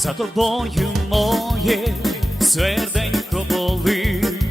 за тобою моє серденько болить,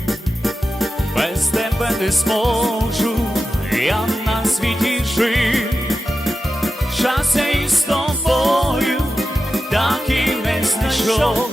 без тебе не зможу я на світі жити, час я із тобою так і не знайшов,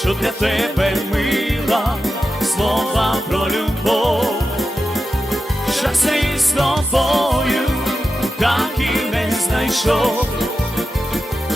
що для тебе мила слова про любов, час я із тобою так і не знайшов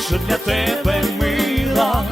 що для тебе мила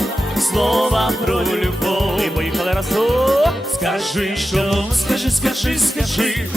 слова про любов. І поїхали разом. Скажи, що скажи, скажи, скажи,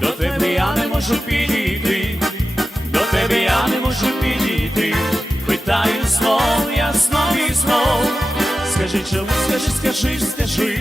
до тебе я не можу підійти, до тебе я не можу підійти. Питаю знов, я знов і знов. Скажи, чому, скажи, скажи, скажи,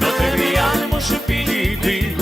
до тебе я не можу підійти,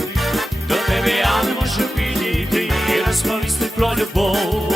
до тебе я не можу підійти і розповісти про любов.